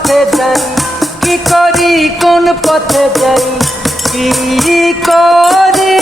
পথে যাই? কি করি, কোন পথে যাই? কি করি,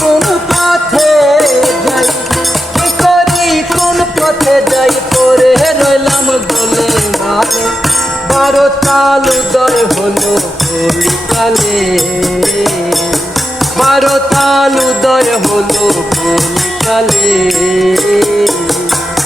কোন পথে যাই? কি করি, কোন পথে যাই? পরে রইলাম গলে মালে। বারো তাল উদয় হলো কলিকালে। বারো তাল উদয় হলো কলিকালে।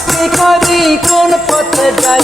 কি করি, কোন পথে যাই?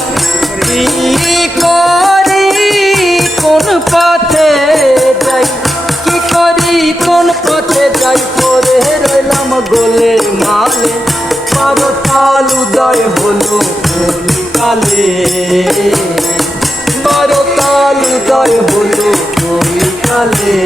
বারো তাল উদয় হলো কলিকালে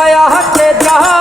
आया हके जाए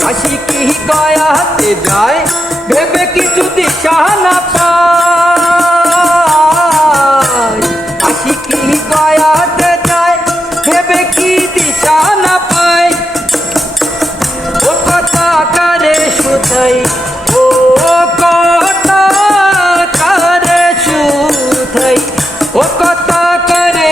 काशी की ही काया जाए। बेबे की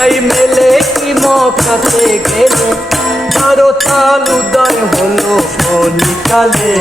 শুধাই মেলে কি মকাতে গেলে? বারো তাল উদয় হলো কলিকালে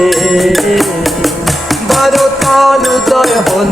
বারো তাল উদয় হলো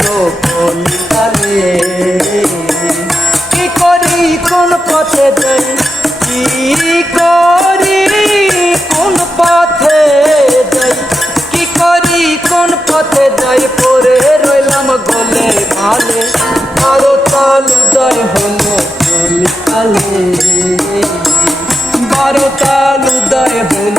বারো তাল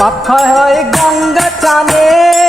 পাপা হয় গঙ্গা চানে।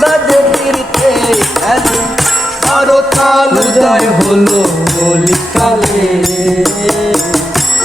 আমরা দেবীরতে খেলে আরও তাল উদয় হলো কলিকালে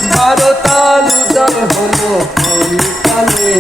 বারো তাল উদয় হলো কলিকালে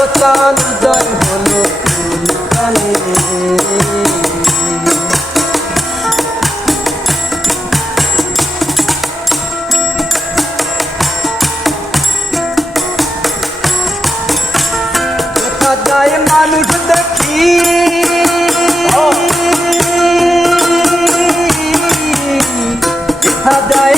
বারো তাল উদয় হলো কলিকালে দেখা যায় মানুষ দেখি দেখা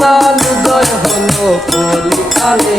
তাল উদয় হলো কলিকালে